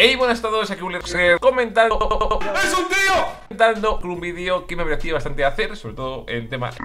Hey, buenas a todos, aquí Buller comentando ¡Es un tío! Comentando un vídeo que me parecía bastante hacer, sobre todo en tema ¿Qué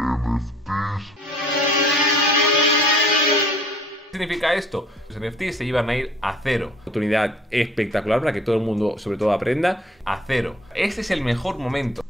significa esto? Los NFTs se iban a ir a cero. Oportunidad espectacular para que todo el mundo, sobre todo, aprenda a cero. Este es el mejor momento.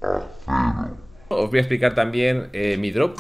Os voy a explicar también eh, mi drop.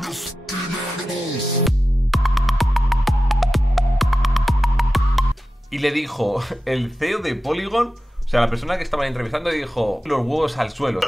Y le dijo el CEO de Polygon, o sea, la persona que estaba entrevistando, dijo los huevos al suelo.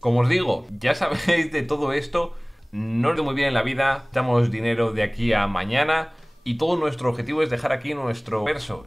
Como os digo, ya sabéis de todo esto, no es muy bien en la vida, damos dinero de aquí a mañana y todo nuestro objetivo es dejar aquí nuestro verso.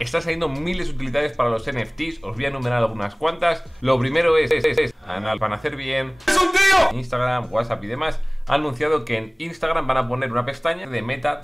Está saliendo miles de utilidades para los NFTs, os voy a enumerar algunas cuantas. Lo primero es, es, es, van a hacer bien. ¡Es un tío! Instagram, WhatsApp y demás ha anunciado que en Instagram van a poner una pestaña de meta.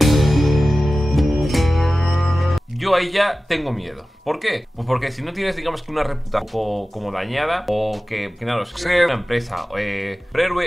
Yo ahí ya tengo miedo. ¿Por qué? Pues porque si no tienes, digamos que una reputación como dañada o que, claro, sea una empresa, eh,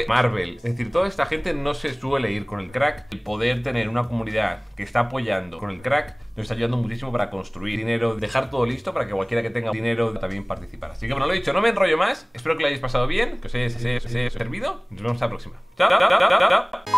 Marvel, es decir, toda esta gente no se suele ir con el crack. El poder tener una comunidad que está apoyando con el crack nos está ayudando muchísimo para construir dinero, dejar todo listo para que cualquiera que tenga dinero también participara. Así que bueno, lo he dicho, no me enrollo más. Espero que lo hayáis pasado bien, que os haya, servido. Nos vemos la próxima. chao, chao, chao. chao.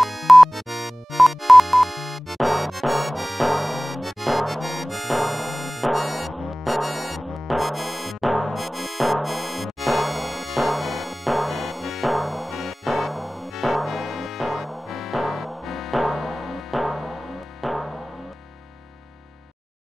Bye.